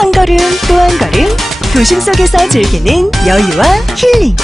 한 걸음 또 한 걸음 도심 속에서 즐기는 여유와 힐링.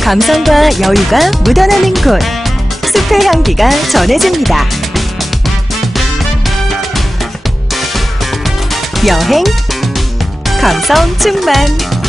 감성과 여유가 묻어나는 곳. 숲의 향기가 전해집니다. 여행, 감성 충만.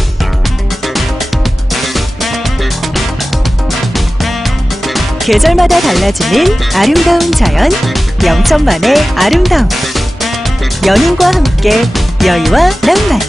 계절마다 달라지는 아름다운 자연, 영천만의 아름다움. 연인과 함께 여유와 낭만.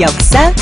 역사,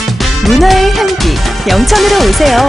문화의 향기, 영천으로 오세요.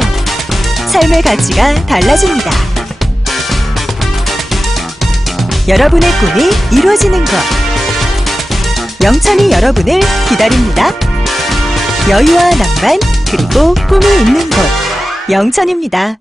삶의 가치가 달라집니다. 여러분의 꿈이 이루어지는 곳. 영천이 여러분을 기다립니다. 여유와 낭만, 그리고 꿈이 있는 곳. 영천입니다.